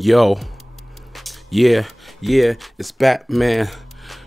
Yo, yeah, yeah, it's Batman.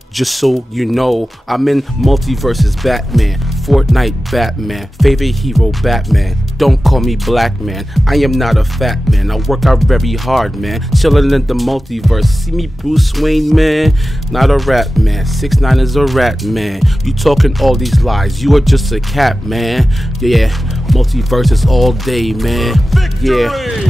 Just so you know, I'm in MultiVersus Batman, Fortnite Batman, favorite hero Batman. Don't call me black man, I am not a fat man. I work out very hard, man. Chillin' in the multiverse. See me Bruce Wayne, man. Not a rat man. Six nine is a rat man. You talking all these lies, you are just a cat, man. Yeah, MultiVersus all day, man. Yeah,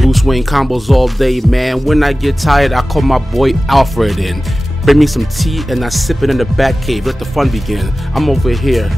Bruce Wayne combos all day, man. When I get tired, I call my boy Alfred in. Bring me some tea and I sip it in the bat cave. Let the fun begin. I'm over here.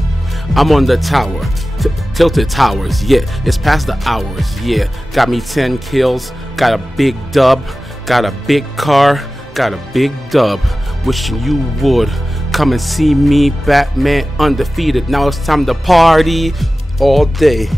I'm on the tower. T tilted towers. Yeah, it's past the hours. Yeah, got me 10 kills. Got a big dub. Got a big car. Got a big dub. Wishing you would come and see me, Batman undefeated. Now it's time to party all day,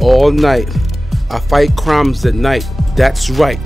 all night. I fight crimes at night. That's right.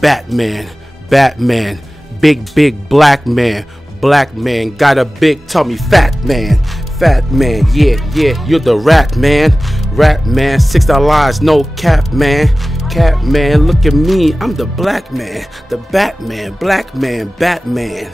Batman. Batman big, big black man. Black man got a big tummy, fat man. Fat man, yeah, yeah, you're the rat man. Rat man, six dollars, no cap man. Cap man, look at me, I'm the black man. The Batman, black man, Batman.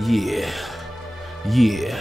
Yeah, yeah,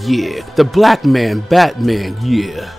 yeah. The black man, Batman, yeah.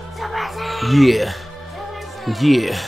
Yeah, yeah.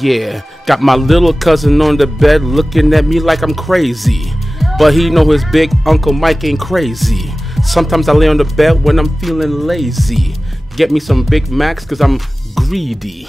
Yeah, got my little cousin on the bed looking at me like I'm crazy. But he know his big uncle Mike ain't crazy. Sometimes I lay on the bed when I'm feeling lazy. Get me some Big Macs cause I'm greedy.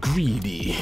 Greedy.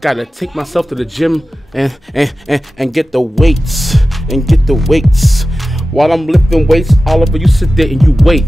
Gotta take myself to the gym and, and, and, and get the weights. And get the weights. While I'm lifting weights, all of you sit there and you wait.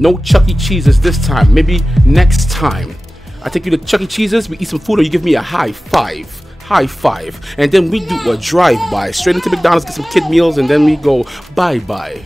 No Chuck E. Cheeses this time. Maybe next time. I take you to Chuck E. Cheese's, we eat some food, or you give me a high five. High five. And then we do a drive by. Straight into McDonald's, get some kid meals, and then we go bye bye.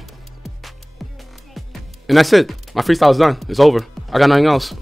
And that's it. My freestyle is done. It's over. I got nothing else.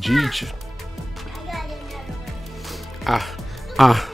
Jeech. Ah, ah.